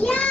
Yeah.